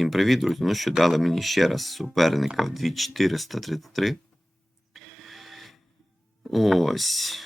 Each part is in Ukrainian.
Всім привіт, друзі. Ну що, дали мені ще раз суперника в 2433. Ось.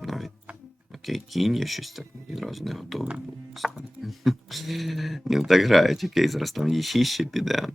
Навіть. Окей, кінь, я щось так відразу не готовий був. Він так грають, окей, зараз там є 6 ще піде.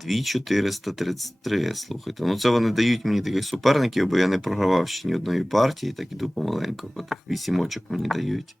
2433, слухайте. Ну це вони дають мені таких суперників, бо я не програвав ще ні одної партії, так іду помаленьку, бо тих 8 очок мені дають.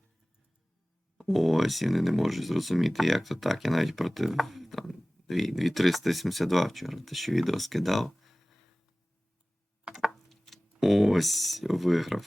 Ось, і вони не можуть зрозуміти, як то так. Я навіть проти там, 2372 вчора те, що відео скидав. Ось, виграв.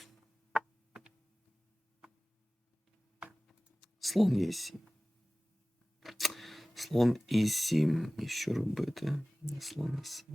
Слон є 7. Слон і 7. І що робити? Слон і 7.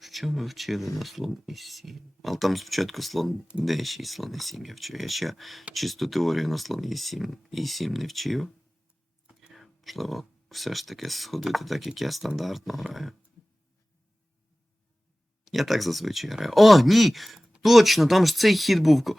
Що ми вчили на слон і 7? Але там спочатку слон D6, слон і 7 я вчив. Я ще чисту теорію на слон і 7 і 7 не вчив. Можливо, все ж таки сходити так, як я стандартно граю. Я так зазвичай граю. О, ні! Точно, там ж цей хід був.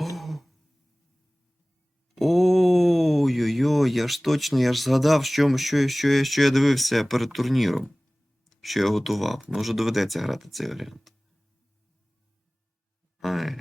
Ой-ой-ой, я ж точно, я ж згадав, що, що, що, що я дивився перед турніром. Що я готував. Може доведеться грати цей варіант. Ай.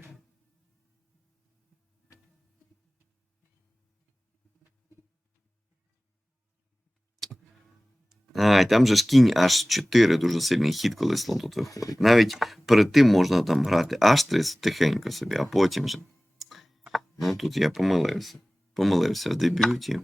Ай, там же ж кінь аж 4 дуже сильний хід, коли слон тут виходить. Навіть перед тим можна там грати аж 3 тихенько собі, а потім же. Ну тут я помилився. Помилився в дебюті.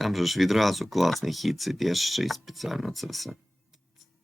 Там же ж відразу класний хід, це я ще й спеціально це все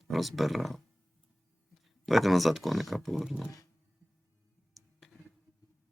розбирав. Давайте назад коника поверну.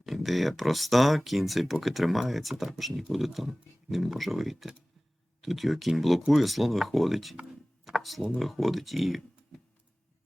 Ідея проста, кінь цей поки тримається, також нікуди там не може вийти. Тут його кінь блокує, слон виходить. Слон виходить і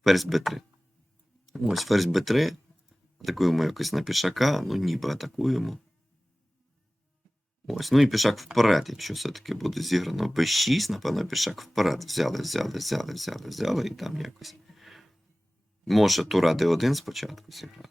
ферзь Б3. Ось ферзь Б3. Атакуємо якось на пішака, ну ніби атакуємо. Ось, ну і пішак вперед, якщо все-таки буде зіграно Б6, напевно, пішак вперед. Взяли, взяли, взяли, взяли, взяли, і там якось. Може Тура Д1 спочатку зіграти.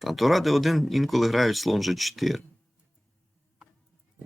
А Тура Д1 інколи грають слон G4.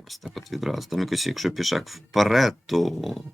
Ось так от відразу. Там якось, якщо пішак вперед, то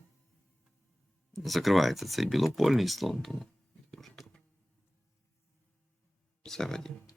закривається цей білопольний слон, то дуже добре. Все Вадим.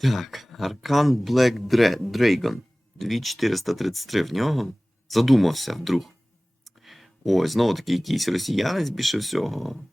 Так, Аркан Black Dragon. 2433 в нього. Задумався вдруг. Ось, знову таки якийсь росіянець більше всього.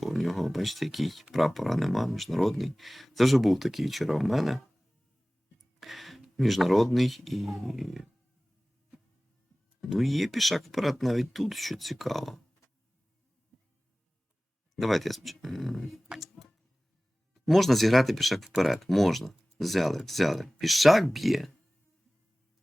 Бо в нього, бачите, який прапора нема, міжнародний. Це вже був такий вчора в мене. Міжнародний і. Ну, є пішак вперед навіть тут, що цікаво. Давайте я спочатку. Можна зіграти пішак вперед. Можна. Взяли, взяли. Пішак б'є.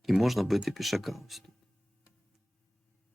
І можна бити пішака ось тут.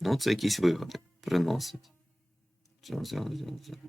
Ну, це якісь вигоди приносить. Взяли, взяли, взяли, взяли.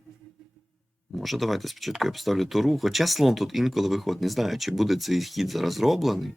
Може, давайте спочатку я поставлю туру. Хоча слон тут інколи виходить. Не знаю, чи буде цей хід зараз зроблений.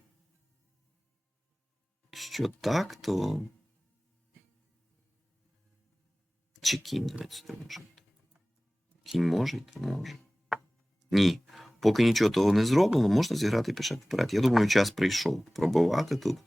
Якщо так, то. Чи кінь навіть сюди може? Кінь може йти? Може. Ні. Поки нічого того не зроблено, можна зіграти пішак вперед. Я думаю, час прийшов пробувати тут.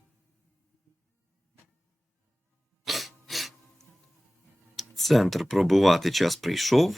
Центр пробивати час прийшов.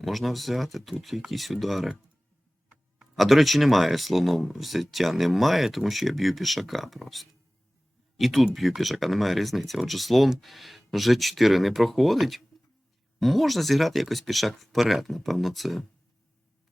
Можна взяти тут якісь удари. А до речі, немає слоном взяття. Немає, тому що я б'ю пішака просто. І тут б'ю пішака, немає різниці. Отже, слон G4 не проходить. Можна зіграти якось пішак вперед. Напевно, це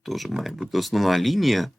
теж має бути основна лінія.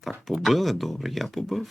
Так, побили, добре, я побив.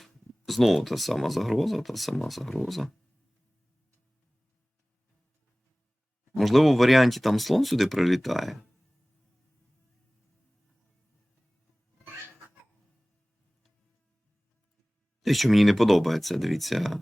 Знову та сама загроза, та сама загроза. Можливо, в варіанті там слон сюди прилітає. Те, що мені не подобається, дивіться.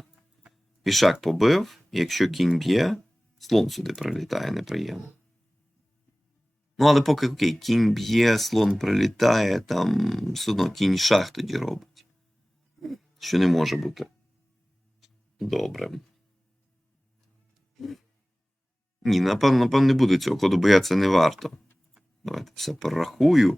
Пішак побив, якщо кінь б'є, слон сюди прилітає неприємно. Ну, але поки окей, кінь б'є, слон прилітає, там все одно кінь шах тоді робить. Що не може бути добрим. Ні, напевно, напевно, не буде цього ходу, бо я це не варто. Давайте все порахую.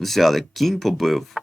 Взяли, кінь побив.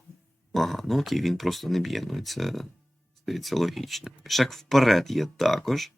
Ага, ну окей, він просто не б'є. Ну і це здається логічно. Пішак вперед є також.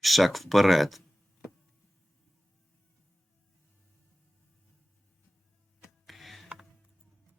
Пішак вперед.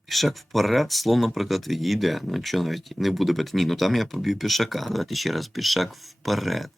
Пішак вперед, слон, наприклад, відійде. Ну, якщо навіть не буде бити. Ні, ну там я поб'ю пішака. Давайте ще раз пішак вперед.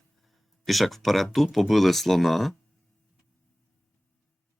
Пішак вперед тут, побили слона.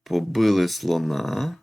Побили слона.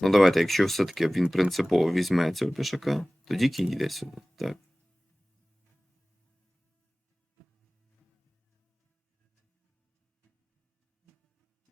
Ну, давайте, якщо все-таки він принципово візьме цього пішака, тоді кінь йде сюди. Так.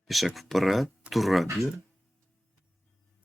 Пішак вперед, тура б'є.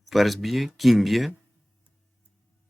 Ферзь б'є, кінь б'є.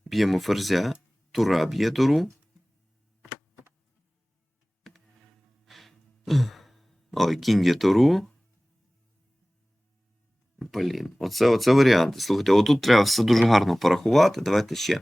Б'ємо ферзя, тура б'є туру. Ой, кінь туру. Блін, оце, оце варіанти. Слухайте, отут треба все дуже гарно порахувати. Давайте ще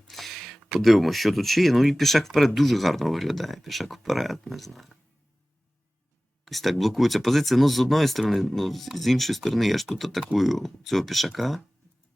подивимося, що тут ще є. Ну і пішак вперед дуже гарно виглядає. Пішак вперед, не знаю. Ось так блокується позиція. Ну, з одної сторони, ну, з іншої сторони, я ж тут атакую цього пішака.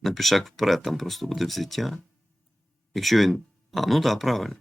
На пішак вперед там просто буде взяття. Якщо він. А, ну так, правильно.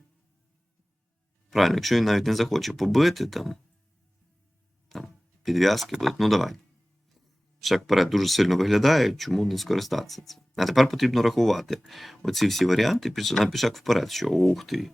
Правильно, якщо він навіть не захоче побити, там. Підв'язки будуть. Ну давай. Шаг вперед дуже сильно виглядає, чому не скористатися цим. А тепер потрібно рахувати оці всі варіанти на пішак вперед, що ух ти.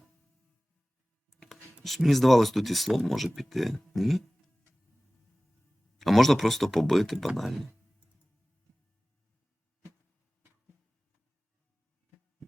Мені здавалось, тут і слон може піти. Ні? А можна просто побити банально.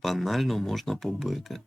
Банально можна побити.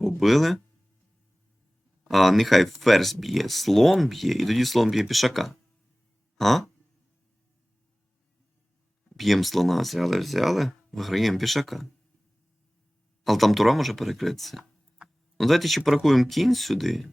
Побили. А, нехай ферзь б'є, слон б'є, і тоді слон б'є пішака. А? Б'ємо слона, взяли, взяли. Виграємо пішака. Але там тура може перекритися. Ну, давайте ще порахуємо кінь сюди.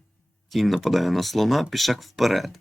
Кінь нападає на слона, пішак вперед.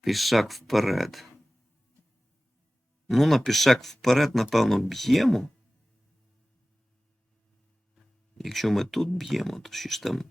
Пішак вперед. Ну, на пішак вперед, напевно, б'ємо. Якщо ми тут б'ємо, то ще ж там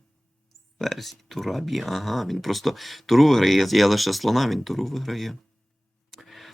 і тура б'є. Ага, він просто туру виграє. Я лише слона, він туру виграє.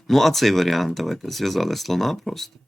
Ну, а цей варіант, давайте. Зв'язали слона просто.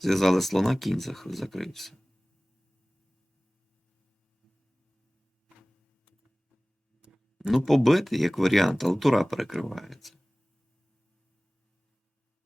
Зв'язали слона, кінь закрився. Ну, побити як варіант, але тура перекривається.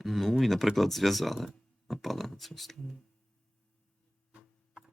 Ну, і, наприклад, зв'язали. Напали на цього слона.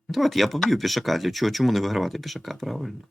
Давайте я поб'ю пішака. Для чого? Чому не вигравати пішака, правильно?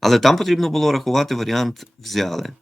Але там потрібно було рахувати варіант взяли.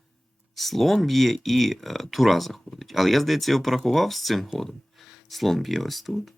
Слон б'є і е, тура заходить. Але я, здається, його порахував з цим ходом. Слон б'є ось тут.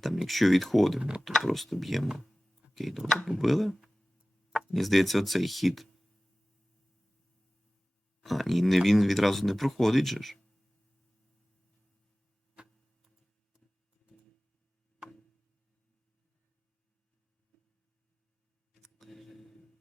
Там, якщо відходимо, то просто б'ємо. Окей, добре, побили. Мені здається, оцей хід. А, ні, не, він відразу не проходить же ж.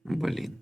Блін.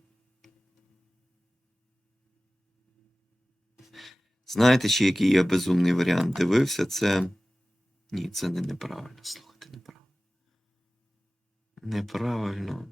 Знаєте, ще який я безумний варіант дивився? Це. Ні, це не неправильно. Слухайте, неправильно. Неправильно.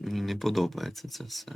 Мені не подобається це все.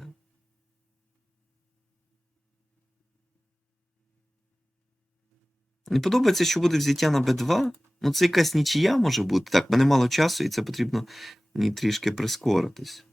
Не подобається, що буде взяття на Б2. Ну, це якась нічия може бути. Так, мене мало часу, і це потрібно мені трішки прискоритись.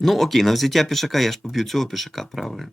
Ну, окей, на взяття пішака я ж поб'ю цього пішака, правильно.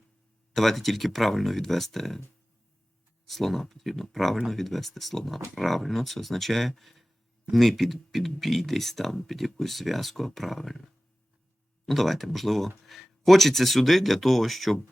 Давайте тільки правильно відвести слона. Потрібно правильно відвести слона. Правильно, це означає не під, під бій десь там, під якусь зв'язку, а правильно. Ну, давайте, можливо, Хочеться сюди для того, щоб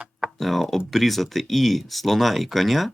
е, обрізати і слона, і коня.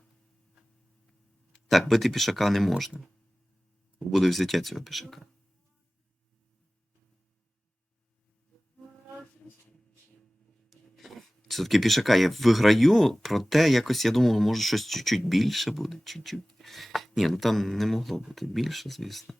Так, бити пішака не можна. Буде взяття цього пішака. Все-таки пішака я виграю, проте якось я думав, може щось чуть-чуть більше буде. Чуть-чуть. Ні, ну там не могло бути більше, звісно.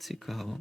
Цікаво.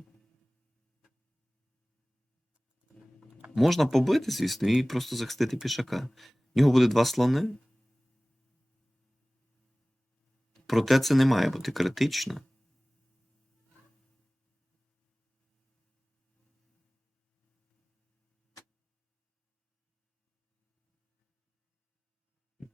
Можна побити, звісно, і просто захистити пішака. У нього буде два слони. Проте це не має бути критично.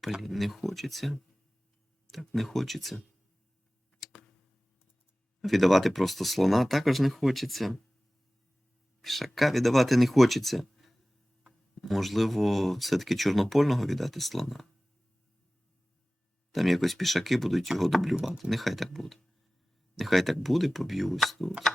Блін, не хочеться. Так, не хочеться. Віддавати просто слона також не хочеться. Пішака віддавати не хочеться. Можливо, все-таки чорнопольного віддати слона. Там якось пішаки будуть його дублювати. Нехай так буде. Нехай так буде, поб'ю ось тут.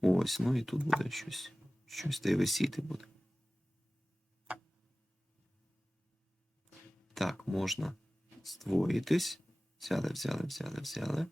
Ось, ну і тут буде щось. Щось та й висіти буде. Так, можна здвоїтись. Взяли, взяли, взяли, взяли.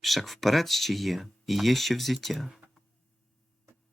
Пішак вперед ще є. І є ще взяття.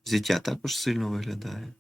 Взяття також сильно виглядає.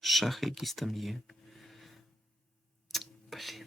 Шахи якісь там є. Блін.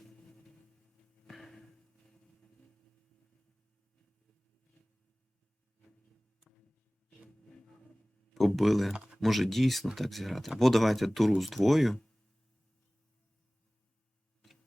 Побили. Може дійсно так зіграти. Або давайте туру здвою.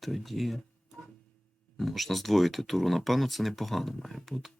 Тоді можна здвоїти туру. Напевно, це непогано має бути.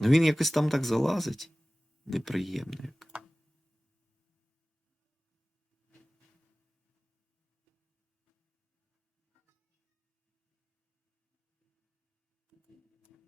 Ну він якось там так залазить. Неприємно як.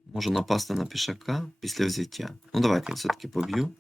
Можу напасти на пішака після взяття. Ну, давайте я все-таки поб'ю.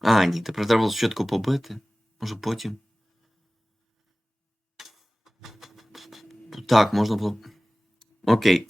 А, ні, тепер треба було спочатку побити. Може потім. Так, можна було. Окей.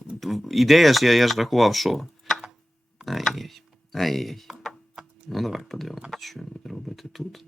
Ідея ж я, я ж рахував, що. Ай-яй. Ай-яй. Ну, давай подивимося, що він буде робити тут.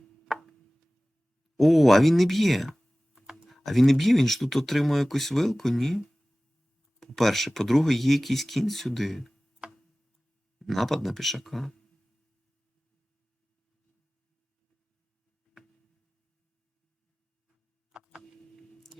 О, а він не б'є. А він не б'є, він ж тут отримує якусь вилку, ні? По-перше, по-друге, є якийсь кінь сюди. Напад на пішака.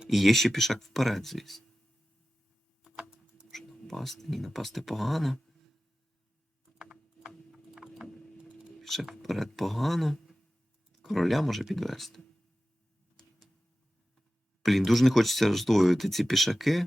І є ще пішак вперед, звісно. Може напасти? Ні, напасти погано. Пішак вперед погано. Короля може підвести. Блін, дуже не хочеться роздвоювати ці пішаки.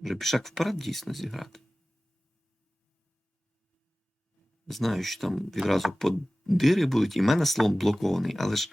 Може пішак вперед дійсно зіграти. Знаю, що там відразу подири будуть, і в мене слон блокований, але ж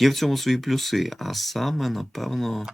є в цьому свої плюси. А саме, напевно,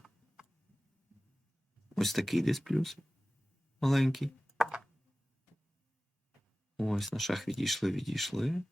ось такий десь плюс маленький. Ось на шах відійшли, відійшли.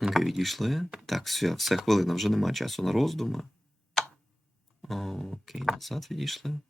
Окей, відійшли. Так, все, все, хвилина, вже немає часу на роздуми. Окей, назад відійшли.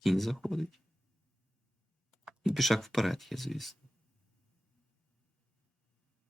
Кінь заходить. І пішак вперед є, звісно.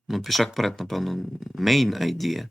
Ну, пішак вперед, напевно, main idea.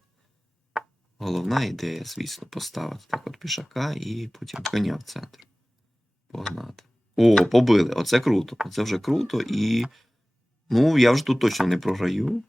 Головна ідея, звісно, поставити так от пішака і потім коня в центр. Погнати. О, побили. Оце круто. Оце вже круто. І. Ну, я вже тут точно не програю.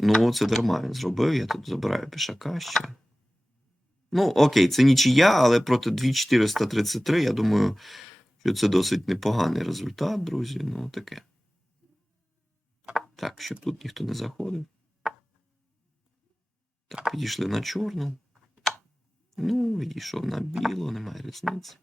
Ну, це дарма він зробив. Я тут забираю пішака ще. Ну, окей, це нічия, але проти 2433, я думаю, що це досить непоганий результат, друзі. Ну, таке. Так, щоб тут ніхто не заходив. Так, підійшли на чорну. Ну, відійшов на білу, немає різниці.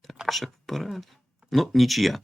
Так, пішак вперед. Ну, нічия.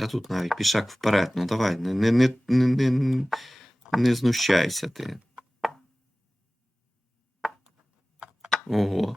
Та тут навіть пішак вперед. Ну давай, не, не, не, не, не, знущайся ти. Ого.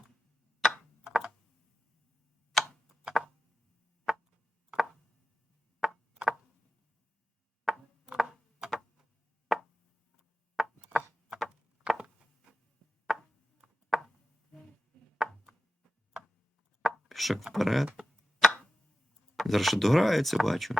Пішак вперед. Зараз ще дограється, бачу.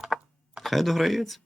Хай дограється.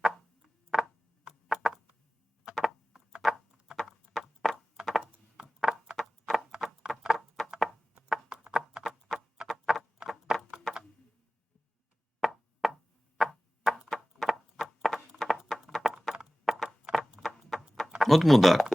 От мудак.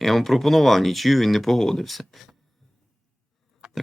Я йому пропонував нічию, він не погодився.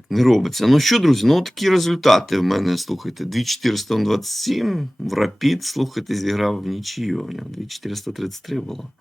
Не робиться. Ну що, друзі, ну такі результати в мене, слухайте. 2427 в Рапід, слухайте, зіграв в нічию. У нього 2433 було.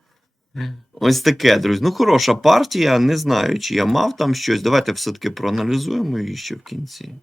Ось таке, друзі. Ну, хороша партія. Не знаю, чи я мав там щось. Давайте все-таки проаналізуємо її ще в кінці.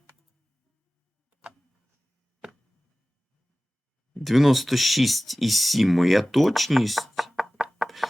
96,7 моя точність.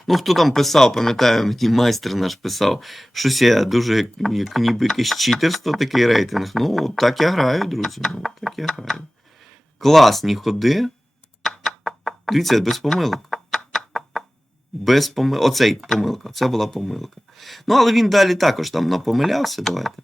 Ну, хто там писав, пам'ятаю, мені майстер наш писав, щось я дуже як, ніби якесь читерство, такий рейтинг. Ну, так я граю, друзі. Ну, так я граю. Класні ходи. Дивіться, без помилок. Без помилок. Оцей помилка. Це була помилка. Ну, але він далі також там напомилявся. Давайте.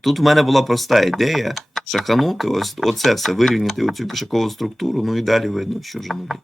Тут в мене була проста ідея шаханути, ось оце все, вирівняти оцю пішакову структуру, ну і далі видно, що вже нулі.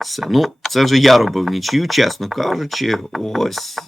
Все. Ну, це вже я робив нічию, чесно кажучи. Ось.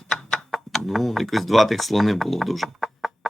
Ну, якось два тих слони було дуже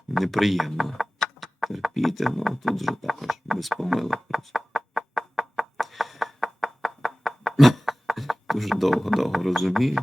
неприємно. Терпіти, ну тут вже також без помилок. Дуже довго-довго розумію.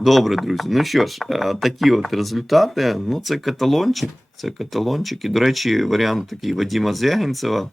Добре, друзі. Ну що ж, е, такі от результати. Ну, це каталончик. Це каталончик. І, до речі, варіант такий Вадима Звягінцева.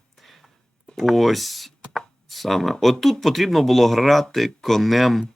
Ось саме. От тут потрібно було грати конем.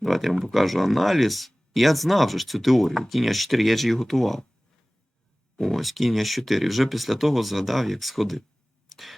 Давайте я вам покажу аналіз. Я знав же ж цю теорію. Кінь H4, я ж її готував. Ось, кінь H4. Вже після того згадав, як сходив.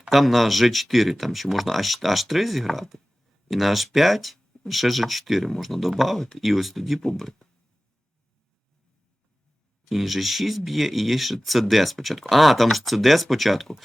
Там на G4 там ще можна H, H3 зіграти. І на H5 ще G4 можна додати. І ось тоді побити. Кінь G6 б'є, і є ще CD спочатку. А, там ж CD спочатку.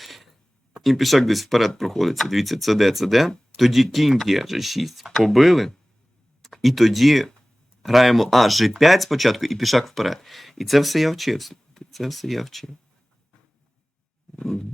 І пішак десь вперед проходиться. Дивіться, CD, CD. Тоді кінь є G6. Побили. І тоді граємо А, G5 спочатку і пішак вперед. І це все я вчив. Це все я вчив.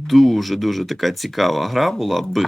Дуже-дуже така цікава гра була би.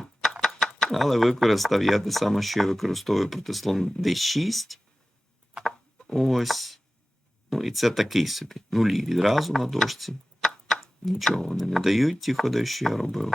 Але використав я те саме, що я використовую проти слон D6. Ось. Ну, і це такий собі. Нулі відразу на дошці. Нічого вони не дають, ті ходи, що я робив.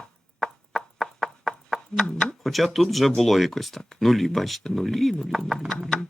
Ну, Хоча тут вже було якось так. Нулі, бачите, нулі, нулі, нулі,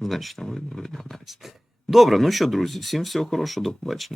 нулі. Там видно, видно навіть. Добре, ну що, друзі, всім всього хорошого, до побачення.